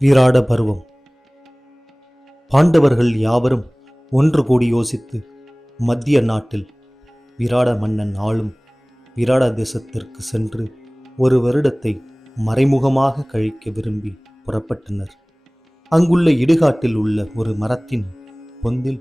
வீராட பருவம். பாண்டவர்கள் யாவரும் ஒன்று கூடி யோசித்து மத்திய நாட்டில் விராட மன்னன் ஆளும் விராட தேசத்திற்கு சென்று ஒரு வருடத்தை மறைமுகமாக கழிக்க விரும்பி புறப்பட்டனர். அங்குள்ள இடுகாட்டில் உள்ள ஒரு மரத்தின் பொந்தில்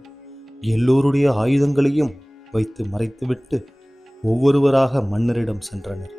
எல்லோருடைய ஆயுதங்களையும் வைத்து மறைத்துவிட்டு ஒவ்வொருவராக மன்னரிடம் சென்றனர்.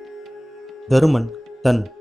தருமன் தன்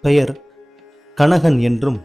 பெயர் கனகன் என்றும்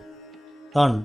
தான்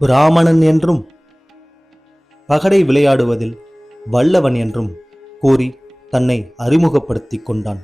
பிராமணன் என்றும் பகடை விளையாடுவதில் வல்லவன் என்றும் கூறி தன்னை அறிமுகப்படுத்தி கொண்டான்.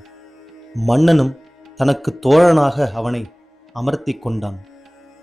மன்னனும் தனக்கு தோழனாக அவனை அமர்த்தி கொண்டான்.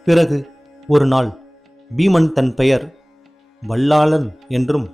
பிறகு ஒரு நாள் பீமன் தன் பெயர் வல்லாளன் என்றும்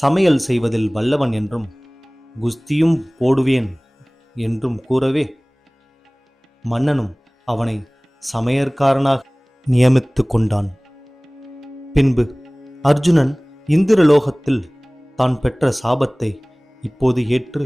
சமையல் செய்வதில் வல்லவன் என்றும் குஸ்தியும் போடுவேன் என்றும் கூறவே மன்னனும் அவனை சமையற்காரனாக நியமித்து கொண்டான். பின்பு அர்ஜுனன் இந்திரலோகத்தில் தான் பெற்ற சாபத்தை இப்போது ஏற்று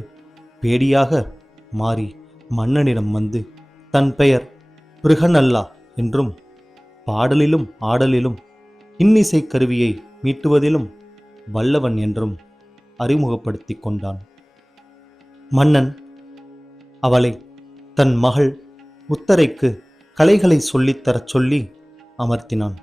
பேடியாக மாறி மன்னனிடம் வந்து தன் பெயர் பிருகனல்லா என்றும் பாடலிலும் ஆடலிலும் இன்னிசை கருவியை மீட்டுவதிலும் வல்லவன் என்றும் அறிமுகப்படுத்தி கொண்டான். மன்னன் அவளை தன் மகள் உத்தரைக்கு கலைகளை சொல்லித்தரச் சொல்லி அமர்த்தினான்.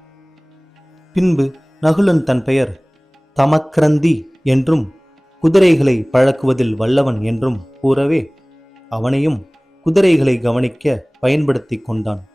பின்பு நகுலன் தன் பெயர் தமக்ரந்தி என்றும் குதிரைகளை பழக்குவதில் வல்லவன் என்றும் கூறவே அவனையும் குதிரைகளை கவனிக்க பயன்படுத்திக் கொண்டான்.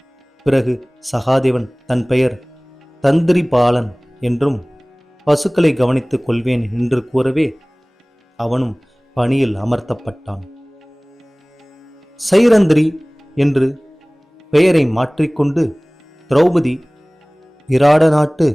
பிறகு சகாதேவன் தன் பெயர் தந்திரிபாலன் என்றும் பசுக்களை கவனித்துக் கொள்வேன் என்று கூறவே அவனும் பணியில் அமர்த்தப்பட்டான். சைரந்திரி என்று பெயரை மாற்றிக்கொண்டு திரௌபதி இராட நாட்டு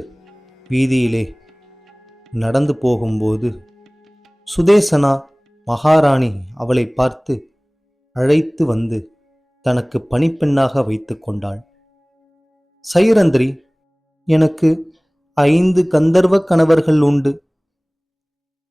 வீதியிலே நடந்து போகும்போது சுதேசனா மகாராணி அவளை பார்த்து அழைத்து வந்து தனக்கு பணிப்பெண்ணாக வைத்து கொண்டாள். சைரந்திரி எனக்கு ஐந்து கந்தர்வ கணவர்கள் உண்டு.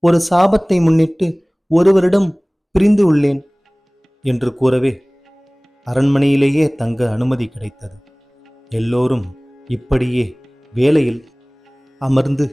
ஒரு சாபத்தை முன்னிட்டு ஒருவரிடம் பிரிந்து உள்ளேன் என்று கூறவே அரண்மனையிலேயே தங்க அனுமதி கிடைத்தது. எல்லோரும் இப்படியே வேலையில் அமர்ந்து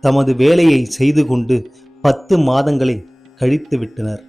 தமது வேலையை செய்து கொண்டு பத்து மாதங்களை கழித்து விட்டனர்.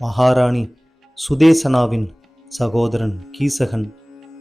மகாராணி சுதேசனாவின் சகோதரன் கீசகன்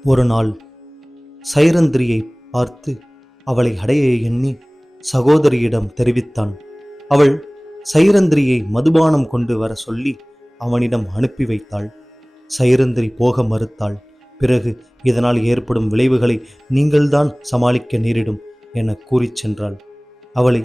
ஒரு நாள் சைரந்திரியை பார்த்து அவளை அடைய எண்ணி சகோதரியிடம் தெரிவித்தான். அவள் சைரந்திரியை மதுபானம் கொண்டு வர சொல்லி அவனிடம் அனுப்பி வைத்தாள். சைரந்திரி போக மறுத்தாள். பிறகு இதனால் ஏற்படும் விளைவுகளை நீங்கள்தான் சமாளிக்க நேரிடும் என கூறிச் சென்றாள். அவளை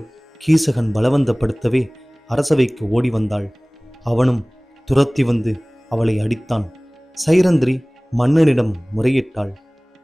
கீசகன் பலவந்தப்படுத்தவே அரசவைக்கு ஓடி வந்தாள். அவனும் துரத்தி வந்து அவளை அடித்தான். சைரந்திரி மன்னனிடம் முறையிட்டாள்.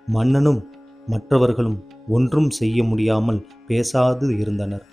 மன்னனும் மற்றவர்களும் ஒன்றும் செய்ய முடியாமல் பேசாது இருந்தனர்.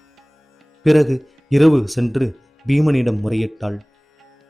பிறகு இரவு சென்று பீமனிடம் முறையிட்டாள்.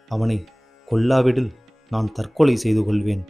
அவனை கொல்லாவிடில் நான் தற்கொலை செய்து கொள்வேன்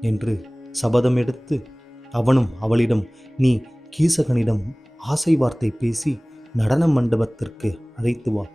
என்று சபதம் எடுத்து அவனும் அவளிடம் நீ கீசகனிடம் ஆசை வார்த்தை பேசி நடன மண்டபத்திற்கு அழைத்து வா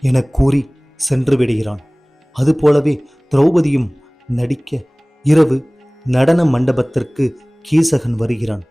எனக் கூறி சென்று விடுகிறான். அதுபோலவே திரௌபதியும் நடிக்க இரவு நடன மண்டபத்திற்கு கீசகன் வருகிறான்.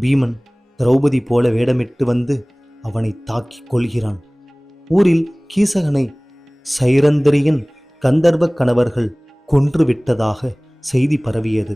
பீமன் திரௌபதி போல வேடமிட்டு வந்து அவனை தாக்கிக் கொள்கிறான். ஊரில் கீசகனை சைரந்திரியின் கந்தர்வ கணவர்கள் கொன்றுவிட்டதாக செய்தி பரவியது.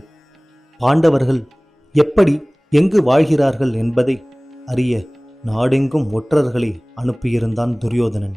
பாண்டவர்கள் எப்படி எங்கு வாழ்கிறார்கள் என்பதை அறிய நாடெங்கும் ஒற்றர்களை அனுப்பியிருந்தான் துரியோதனன்.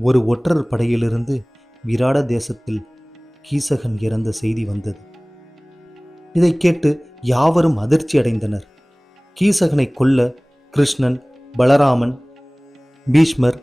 ஒரு ஒற்றர் படையிலிருந்து விராட தேசத்தில் கீசகன் இறந்த செய்தி வந்தது. இதை கேட்டு யாவரும் அதிர்ச்சி அடைந்தனர். கீசகனை கொல்ல கிருஷ்ணன் பலராமன் பீஷ்மர்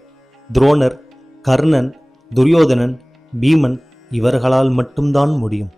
துரோணர் கர்ணன் துரியோதனன் பீமன் இவர்களால் மட்டும்தான் முடியும்.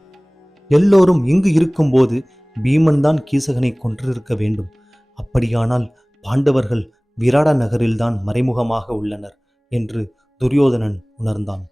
எல்லோரும் இங்கு இருக்கும்போது பீமன் தான் கீசகனை கொன்றிருக்க வேண்டும். அப்படியானால் பாண்டவர்கள் விராட நகரில்தான் மறைமுகமாக உள்ளனர் என்று துரியோதனன் உணர்ந்தான்.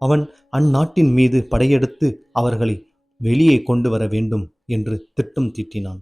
அவன் அந்நாட்டின் மீது படையெடுத்து அவர்களை வெளியே கொண்டு வர வேண்டும் என்று திட்டம் தீட்டினான்.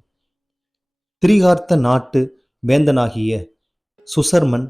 திரிகார்த்த நாட்டு வேந்தனாகிய சுசர்மன்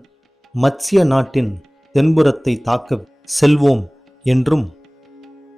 மத்ஸ்ய நாட்டின் தென்புறத்தை தாக்க செல்வோம் என்றும்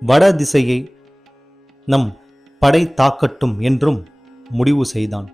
வட திசையை நம் படை தாக்கட்டும் என்றும் முடிவு செய்தான்.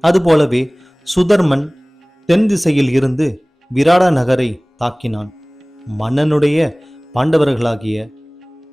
அதுபோலவே சுதர்மன் தென் திசையில் இருந்து விராடா நகரை தாக்கினான். மன்னனுடைய பாண்டவர்களாகிய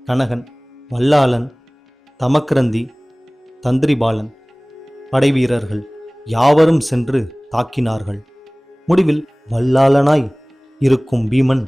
கனகன் வல்லாளன் தமக்கிரந்தி தந்திரிபாலன் படைவீரர்கள் யாவரும் சென்று தாக்கினார்கள். முடிவில் வல்லாளனாய் இருக்கும் பீமன்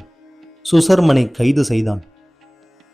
சுசர்மனை கைது செய்தான்.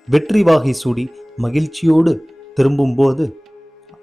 வெற்றி வாகை சூடி மகிழ்ச்சியோடு திரும்பும்போது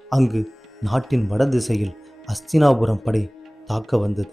அங்கு நாட்டின் வடதிசையில் அஸ்தினாபுரம் படை தாக்க வந்தது.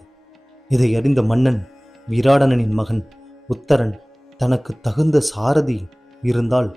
இதை அறிந்த மன்னன் விராடனனின் மகன் உத்தரன் தனக்கு தகுந்த சாரதி இருந்தால்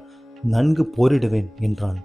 நன்கு போரிடுவேன் என்றான்.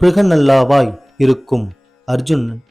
பிருகநல்லாவாய் இருக்கும் அர்ஜுனன்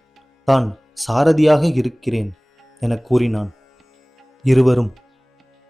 தான் சாரதியாக இருக்கிறேன் என கூறினான். இருவரும்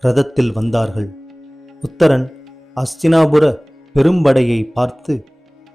ரதத்தில் வந்தார்கள். உத்தரன் அஸ்தினாபுர பெரும்படையை பார்த்து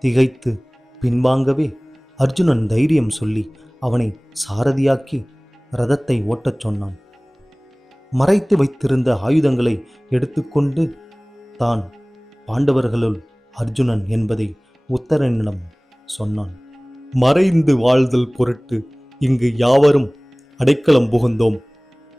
திகைத்து பின்வாங்கவே அர்ஜுனன் தைரியம் சொல்லி அவனை சாரதியாக்கி ரதத்தை ஓட்டச் சொன்னான். மறைத்து வைத்திருந்த ஆயுதங்களை எடுத்துக்கொண்டு தான் பாண்டவர்களுள் அர்ஜுனன் என்பதை உத்தரனிடம் சொன்னான். மறைந்து வாழ்தல் பொருட்டு இங்கு யாவரும் அடைக்கலம் புகுந்தோம்.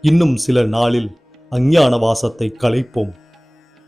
இன்னும் சில நாளில் அஞ்ஞான வாசத்தை களைப்போம்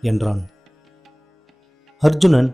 என்றான். அர்ஜுனன்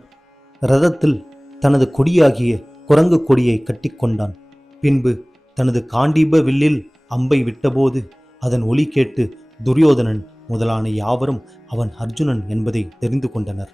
ரதத்தில் தனது கொடியாகிய குரங்கு கொடியை கட்டிக்கொண்டான். பின்பு தனது காண்டீப வில்லில் அம்பை விட்டபோது அதன் ஒலி கேட்டு துரியோதனன் முதலான யாவரும் அவன் அர்ஜுனன் என்பதை தெரிந்து கொண்டனர்.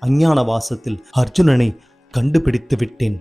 அஞ்ஞான வாசத்தில் அர்ஜுனனை கண்டுபிடித்து விட்டேன்.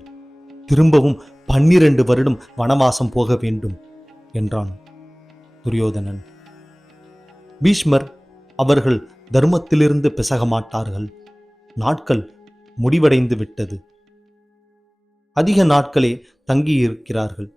திரும்பவும் பன்னிரண்டு வருடம் வனவாசம் போக வேண்டும் என்றான் துரியோதனன். பீஷ்மர் அவர்கள் தர்மத்திலிருந்து பிசக மாட்டார்கள் நாட்கள் முடிவடைந்து விட்டது. அதிக நாட்களே தங்கியிருக்கிறார்கள்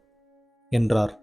என்றார்.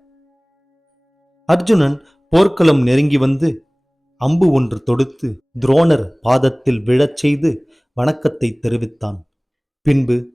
அர்ஜுனன் போர்க்களம் நெருங்கி வந்து அம்பு ஒன்று தொடுத்து துரோணர் பாதத்தில் விழச் செய்து வணக்கத்தை தெரிவித்தான். பின்பு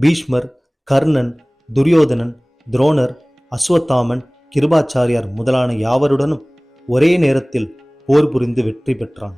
பீஷ்மர் கர்ணன் துரியோதனன் துரோணர் அஸ்வத்தாமன் கிருபாச்சாரியார் முதலான யாவருடனும் ஒரே நேரத்தில் போர் புரிந்து வெற்றி பெற்றான்.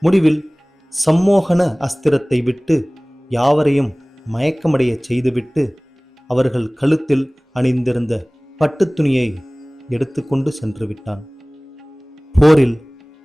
முடிவில் சம்மோகன அஸ்திரத்தை விட்டு யாவரையும் மயக்கமடையச் செய்துவிட்டு அவர்கள் கழுத்தில் அணிந்திருந்த பட்டுத்துணியை எடுத்துக்கொண்டு சென்று விட்டான். போரில்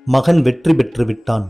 மகன் வெற்றி பெற்று விட்டான்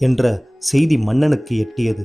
என்ற செய்தி மன்னனுக்கு எட்டியது.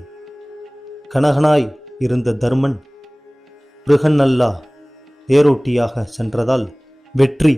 கனகனாய் இருந்த தர்மன் பிருகன்னல்லா தேரோட்டியாக சென்றதால் வெற்றி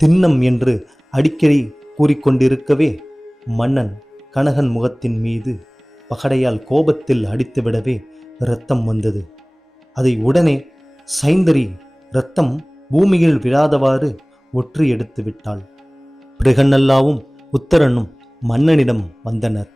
திண்ணம் என்று அடிக்கடி கூறிக்கொண்டிருக்கவே மன்னன் கனகன் முகத்தின் மீது பகடையால் கோபத்தில் அடித்துவிடவே இரத்தம் வந்தது. அதை உடனே சைந்தரி இரத்தம் பூமியில் விழாதவாறு ஒற்றி எடுத்து விட்டாள். பிருகநல்லாவும் உத்தரனும் மன்னனிடம் வந்தனர்.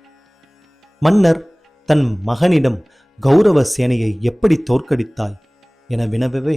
மன்னர் தன் மகனிடம் கௌரவ சேனையை எப்படி தோற்கடித்தாய் என வினவவே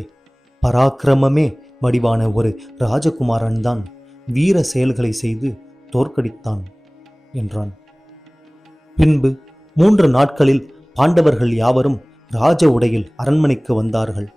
பராக்கிரமமே வடிவான ஒரு ராஜகுமாரன்தான் வீர செயல்களை செய்து தோற்கடித்தான் என்றான். பின்பு மூன்று நாட்களில் பாண்டவர்கள் யாவரும் ராஜ உடையில் அரண்மனைக்கு வந்தார்கள்.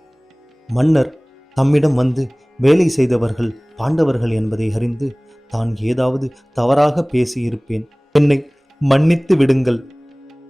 மன்னர் தம்மிடம் வந்து வேலை செய்தவர்கள் பாண்டவர்கள் என்பதை அறிந்து தான் ஏதாவது தவறாக பேசியிருப்பேன். என்னை மன்னித்து விடுங்கள்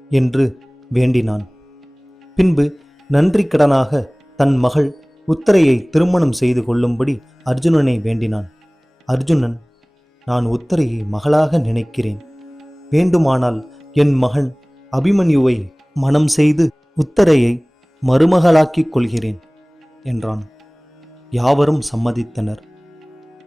என்று வேண்டினான். பின்பு நன்றிக்கடனாக தன் மகள் உத்தரையை திருமணம் செய்து கொள்ளும்படி அர்ஜுனனை வேண்டினான். அர்ஜுனன் நான் உத்தரையை மகளாக நினைக்கிறேன். வேண்டுமானால் என் மகன் அபிமன்யுவை மனம் செய்து உத்தரையை மருமகளாக்கிக் கொள்கிறேன் என்றான். யாவரும் சம்மதித்தனர்.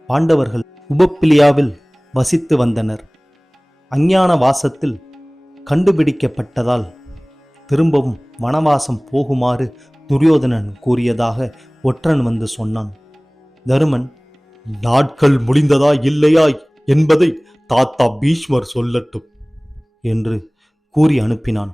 பாண்டவர்கள் உபப்பிலியாவில் வசித்து வந்தனர். அஞ்ஞான வாசத்தில் கண்டுபிடிக்கப்பட்டதால் திரும்பவும் வனவாசம் போகுமாறு துரியோதனன் கூறியதாக ஒற்றன் வந்து சொன்னான். தருமன் நாட்கள் முடிந்ததா இல்லையா என்பதை தாத்தா பீஷ்மர் சொல்லட்டும். என்று கூறி அனுப்பினான்.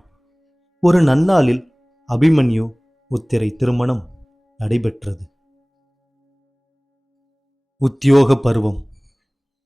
ஒரு நன்னாளில் அபிமன்யு உத்திரை திருமணம் நடைபெற்றது. உத்தியோக பருவம்.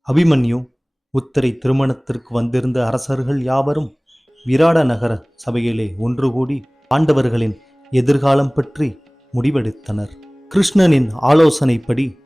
அபிமன்யு உத்திரை திருமணத்திற்கு வந்திருந்த அரசர்கள் யாவரும் விராட நகர சபையிலே ஒன்று கூடி பாண்டவர்களின் எதிர்காலம் பற்றி முடிவெடுத்தனர். கிருஷ்ணனின் ஆலோசனைப்படி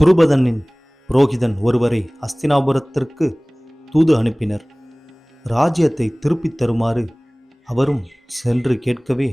துருபதனின் புரோகிதன் ஒருவரை அஸ்தினாபுரத்திற்கு தூது அனுப்பினர். ராஜ்யத்தை திருப்பித் தருமாறு அவரும் சென்று கேட்கவே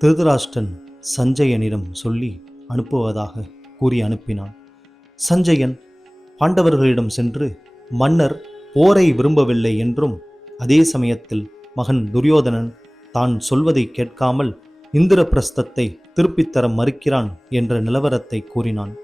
திருதராஷ்டன் சஞ்சயனிடம் சொல்லி அனுப்புவதாக கூறி அனுப்பினான். சஞ்சயன் பாண்டவர்களிடம் சென்று மன்னர் போரை விரும்பவில்லை என்றும் அதே சமயத்தில் மகன் துரியோதனன் தான் சொல்வதை கேட்காமல் இந்திரபிரஸ்தத்தை திருப்பித் தர மறுக்கிறான் என்ற நிலவரத்தை கூறினான்.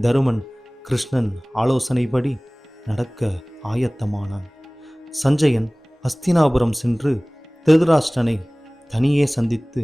தருமன் கிருஷ்ணன் ஆலோசனைப்படி நடக்க ஆயத்தமானான். சஞ்சயன் அஸ்தினாபுரம் சென்று திருதராஷ்டனை தனியே சந்தித்து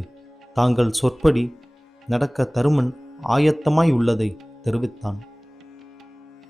தாங்கள் சொற்படி நடக்க தருமன் ஆயத்தமாய் உள்ளதை தெரிவித்தான்.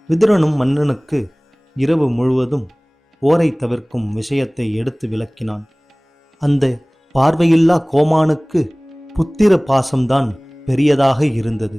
விதுரனும் மன்னனுக்கு இரவு முழுவதும் போரை தவிர்க்கும் விஷயத்தை எடுத்து விளக்கினான். அந்த பார்வையில்லா கோமானுக்கு புத்திர பாசம்தான் பெரியதாக இருந்தது.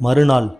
மறுநாள்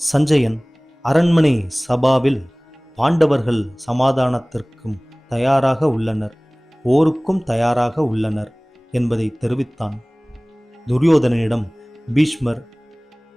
சஞ்சயன் அரண்மனை சபாவில் பாண்டவர்கள் சமாதானத்திற்கும் தயாராக உள்ளனர். போருக்கும் தயாராக உள்ளனர் என்பதை தெரிவித்தான். துரியோதனனிடம் பீஷ்மர்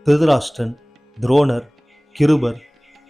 திருதராஷ்டிரன் துரோணர் கிருபர்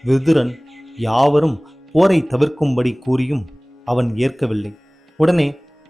விதுரன் யாவரும் போரை தவிர்க்கும்படி கூறியும் அவன் ஏற்கவில்லை. உடனே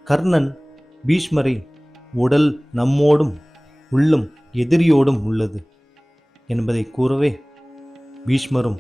கர்ணன் பீஷ்மரை உடல் நம்மோடும் உள்ளம் எதிரியோடும் உள்ளது என்பதை கூறவே பீஷ்மரும்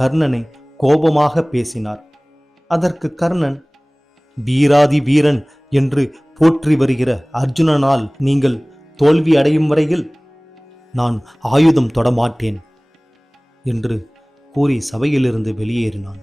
கர்ணனை கோபமாக பேசினார். அதற்கு கர்ணன் வீராதி வீரன் என்று போற்றி வருகிற அர்ஜுனனால் நீங்கள் தோல்வி அடையும் வரையில் நான் ஆயுதம் தொடமாட்டேன் என்று கூறி சபையிலிருந்து வெளியேறினான்.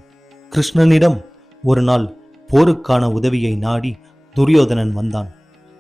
கிருஷ்ணனிடம் ஒரு நாள் போருக்கான உதவியை நாடி துரியோதனன் வந்தான்.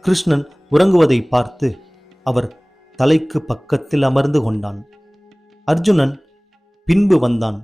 கிருஷ்ணன் உறங்குவதை பார்த்து அவர் தலைக்கு பக்கத்தில் அமர்ந்து கொண்டான். அர்ஜுனன் பின்பு வந்தான்.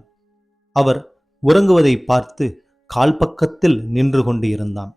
அவர் உறங்குவதை பார்த்து கால் பக்கத்தில் நின்று கொண்டு இருந்தான்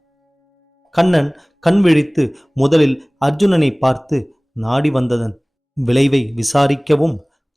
கண்ணன் கண் விழித்து முதலில் அர்ஜுனனை பார்த்து நாடி வந்ததன் விளைவை விசாரிக்கவும்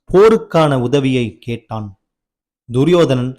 போருக்கான உதவியை கேட்டான். துரியோதனன்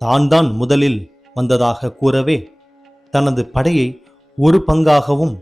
தான் தான் முதலில் வந்ததாக கூறவே தனது படையை ஒரு பங்காகவும்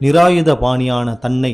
நிராயுதபாணியான தன்னை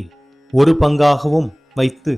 ஒரு பங்காகவும் வைத்து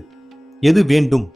எது வேண்டும்?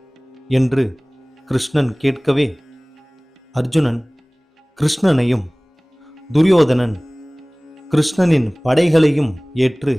என்று கிருஷ்ணன் கேட்கவே அர்ஜுனன் கிருஷ்ணனையும் துரியோதனன் கிருஷ்ணனின் படைகளையும் ஏற்று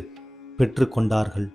பெற்றுக்கொண்டார்கள்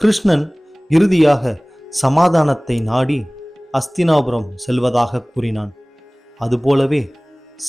கிருஷ்ணன் இறுதியாக சமாதானத்தை நாடி அஸ்தினாபுரம் செல்வதாக கூறினான். அதுபோலவே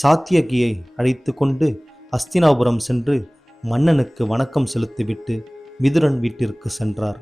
சாத்தியகியை அழைத்து கொண்டு அஸ்தினாபுரம் சென்று மன்னனுக்கு வணக்கம் செலுத்திவிட்டு மிதுரன் வீட்டிற்கு சென்றார்.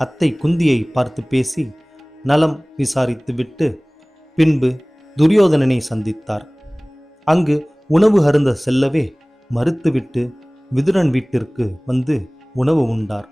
அத்தை குந்தியை பார்த்து பேசி நலம் விசாரித்துவிட்டு பின்பு துரியோதனனை சந்தித்தார். அங்கு உணவு அருந்த செல்லவே மறுத்துவிட்டு விதுரன் வீட்டிற்கு வந்து உணவு உண்டார்.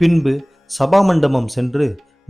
பின்பு சபாமண்டபம் சென்று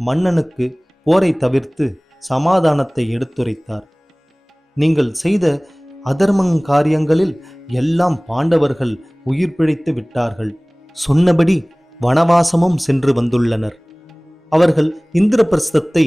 மன்னனுக்கு போரை தவிர்த்து சமாதானத்தை எடுத்துரைத்தார். நீங்கள் செய்த அதர்மங் காரியங்களில் எல்லாம் பாண்டவர்கள் உயிர் பிழைத்து விட்டார்கள். சொன்னபடி வனவாசமும் சென்று வந்துள்ளனர். அவர்கள் இந்திரபிரஸ்தத்தை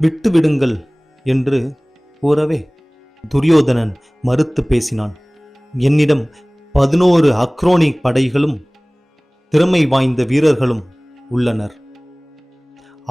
விட்டுவிடுங்கள் என்று கூறவே துரியோதனன் மறுத்து பேசினான் என்னிடம் பதினோரு அக்ரோனி படைகளும் திறமை வாய்ந்த வீரர்களும் உள்ளனர்.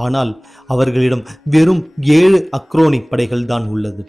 ஆனால் அவர்களிடம் வெறும் ஏழு அக்ரோனி படைகள்தான் உள்ளது.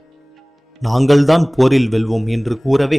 நாங்கள்தான் போரில் வெல்வோம் என்று கூறவே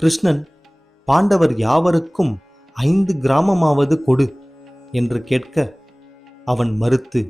கிருஷ்ணன் பாண்டவர் யாவருக்கும் ஐந்து கிராமமாவது கொடு என்று கேட்க அவன் மறுத்து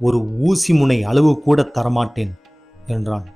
ஒரு ஊசி முனை அளவு கூட தரமாட்டேன் என்றான்.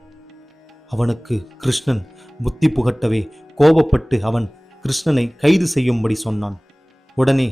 அவனுக்கு கிருஷ்ணன் புத்தி புகட்டவே கோபப்பட்டு அவன் கிருஷ்ணனை கைது செய்யும்படி சொன்னான். உடனே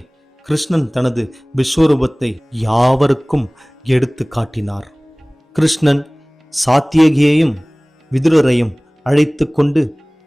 கிருஷ்ணன் தனது விஸ்வரூபத்தை யாவருக்கும் எடுத்து காட்டினார். கிருஷ்ணன் சாத்தியகியையும் விதுரரையும் அழைத்து கொண்டு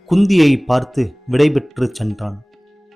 குந்தியை பார்த்து விடைபெற்று சென்றான்.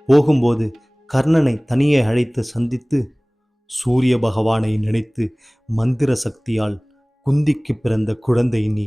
போகும்போது கர்ணனை தனியே அழைத்து சந்தித்து சூரிய பகவானை நினைத்து மந்திர சக்தியால் குந்திக்கு பிறந்த குழந்தை நீ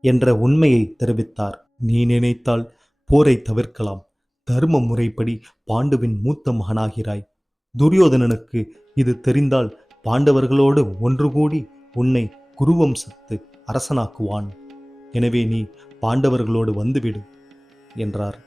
என்ற உண்மையை தெரிவித்தார். நீ நினைத்தால் போரை தவிர்க்கலாம். தர்ம முறைப்படி பாண்டுவின் மூத்த மகனாகிறாய். துரியோதனனுக்கு இது தெரிந்தால் பாண்டவர்களோடு ஒன்று கூடி உன்னை குருவம்சத்து அரசனாக்குவான். எனவே நீ பாண்டவர்களோடு வந்துவிடு என்றார்.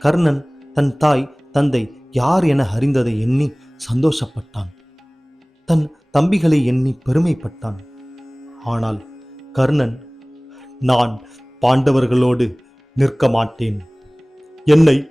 கர்ணன் தன் தாய் தந்தை யார் என அறிந்ததை எண்ணி சந்தோஷப்பட்டான். தன் தம்பிகளை எண்ணி பெருமைப்பட்டான். ஆனால் கர்ணன் நான் பாண்டவர்களோடு நிற்க மாட்டேன் என்னை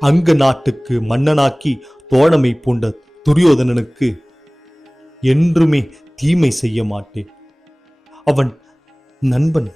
அங்க நாட்டுக்கு மன்னனாக்கி தோழமை பூண்ட துரியோதனனுக்கு என்றுமே தீமை செய்ய மாட்டேன். அவன் நண்பன்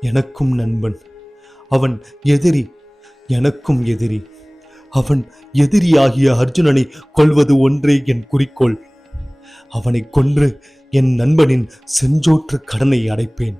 எனக்கும் நண்பன். அவன் எதிரி எனக்கும் எதிரி. அவன் எதிரியாகிய அர்ஜுனனை கொள்வது ஒன்றே என் குறிக்கோள். அவனை கொன்று என் நண்பனின் செஞ்சோற்று கடனை அடைப்பேன்.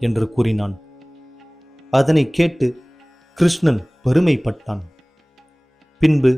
என்று கூறினான். அதனை கேட்டு கிருஷ்ணன் பெருமைப்பட்டான். பின்பு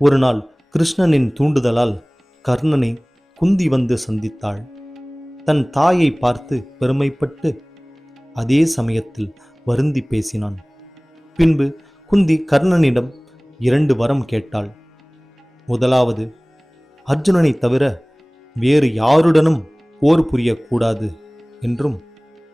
ஒரு நாள் கிருஷ்ணனின் தூண்டுதலால் கர்ணனை குந்தி வந்து சந்தித்தாள். தன் தாயை பார்த்து பெருமைப்பட்டு அதே சமயத்தில் வருந்தி பேசினான். பின்பு குந்தி கர்ணனிடம் இரண்டு வரம் கேட்டாள். முதலாவது அர்ஜுனனை தவிர வேறு யாருடனும் போர் புரியக்கூடாது என்றும்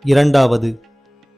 இரண்டாவது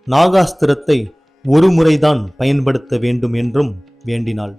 நாகாஸ்திரத்தை ஒரு முறைதான் பயன்படுத்த வேண்டும் என்றும் வேண்டினாள்.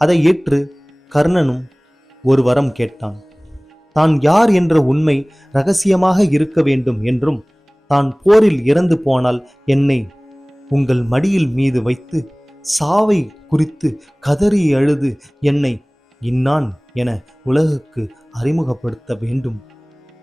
அதை ஏற்று கர்ணனும் ஒரு வரம் கேட்டான். தான் யார் என்ற உண்மை ரகசியமாக இருக்க வேண்டும் என்றும் தான் போரில் இறந்து போனால் என்னை உங்கள் மடியில் மீது வைத்து சாவை குறித்து கதறி அழுது என்னை இன்னான் என உலகுக்கு அறிமுகப்படுத்த வேண்டும்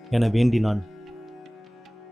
என வேண்டினான்.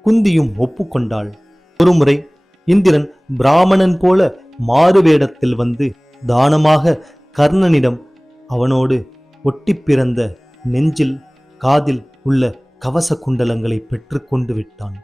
குந்தியும் ஒப்புக்கொண்டாள். ஒருமுறை இந்திரன் பிராமணன் போல மாறு வேடத்தில் வந்து தானமாக கர்ணனிடம் அவனோடு ஒட்டிப் பிறந்த நெஞ்சில் காதில் உள்ள கவச குண்டலங்களை பெற்றுக்கொண்டு விட்டான்.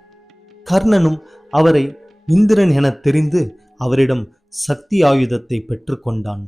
கர்ணனும் அவரை இந்திரன் என தெரிந்து அவரிடம் சக்தி ஆயுதத்தை பெற்றுக்கொண்டான்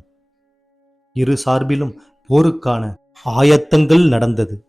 இரு சார்பிலும் போருக்கான ஆயத்தங்கள் நடந்தது.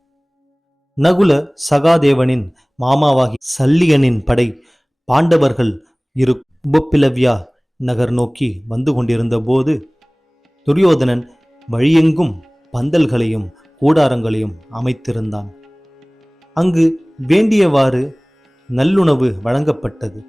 நகுல சகாதேவனின் மாமாவாகி சல்லியனின் படை பாண்டவர்கள் இரு உபப்பிலவ்யா நகர் நோக்கி வந்து கொண்டிருந்த போது துரியோதனன் வழியெங்கும் பந்தல்களையும் கூடாரங்களையும் அமைத்திருந்தான். அங்கு வேண்டியவாறு நல்லுணவு வழங்கப்பட்டது.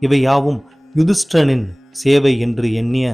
இவை யாவும் யுதிஷ்டனின் சேவை என்று எண்ணிய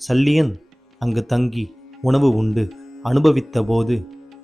சல்லியன் அங்கு தங்கி உணவு உண்டு அனுபவித்தபோது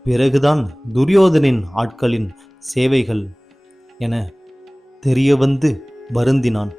பிறகுதான் துரியோதனின் ஆட்களின் சேவைகள் என தெரிய வந்து வருந்தினான்.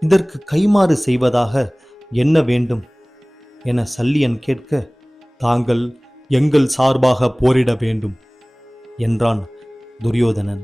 இதற்கு கைமாறு செய்வதாக என்ன வேண்டும் என சல்லியன் கேட்க தாங்கள் எங்கள் சார்பாக போரிட வேண்டும் என்றான் துரியோதனன்.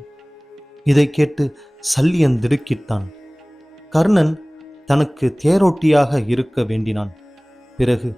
இதை கேட்டு சல்லியன் திடுக்கிட்டான். கர்ணன் தனக்கு தேரோட்டியாக இருக்க வேண்டினான். பிறகு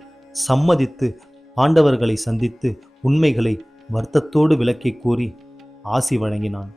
சம்மதித்து பாண்டவர்களை சந்தித்து உண்மைகளை வருத்தத்தோடு விளக்கி கூறி ஆசி வழங்கினான்.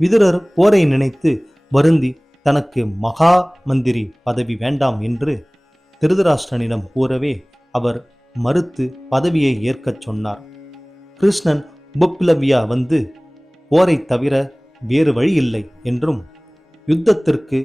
விதுரர் போரை நினைத்து வருந்தி தனக்கு மகா மந்திரி பதவி வேண்டாம் என்று திருதராஷ்டிரனிடம் கூறவே அவர் மறுத்து பதவியை ஏற்கச் சொன்னார். கிருஷ்ணன் உபப்பிளவியா வந்து போரை தவிர வேறு வழி இல்லை என்றும் யுத்தத்திற்கு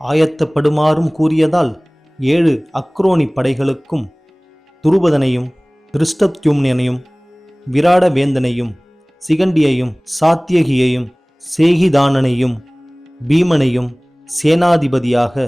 ஆயத்தப்படுமாறும் கூறியதால் ஏழு அக்ரோனி படைகளுக்கும் துருபதனையும் திருஷ்டத்யும்னனையும் விராட வேந்தனையும் சிகண்டியையும் சாத்தியகியையும் சேகிதானனையும் பீமனையும் சேனாதிபதியாக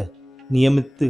நியமித்து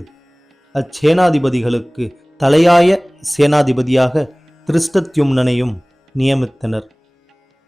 அச்சேனாதிபதிகளுக்கு தலையாய சேனாதிபதியாக திருஷ்டத்யும்னனையும் நியமித்தனர்.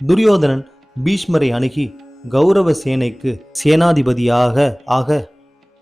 துரியோதனன் பீஷ்மரை அணுகி கௌரவ சேனைக்கு சேனாதிபதியாக ஆக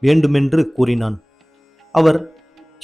வேண்டுமென்று கூறினான். அவர்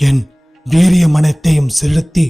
என் வீரிய மனத்தையும் செலுத்தி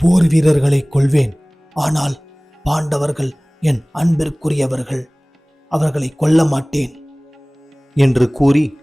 போர் வீரர்களை கொள்வேன் ஆனால் பாண்டவர்கள் என் அன்பிற்குரியவர்கள் அவர்களை கொல்ல மாட்டேன் என்று கூறி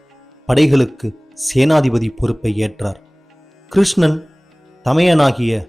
படைகளுக்கு சேனாதிபதி பொறுப்பை ஏற்றார். கிருஷ்ணன் தமையனாகிய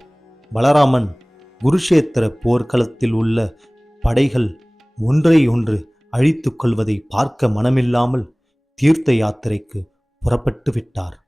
பலராமன் குருஷேத்திர போர்க்களத்தில் உள்ள படைகள் ஒன்றை ஒன்று அழித்துக் கொள்வதை பார்க்க மனமில்லாமல் தீர்த்த யாத்திரைக்கு புறப்பட்டு விட்டார்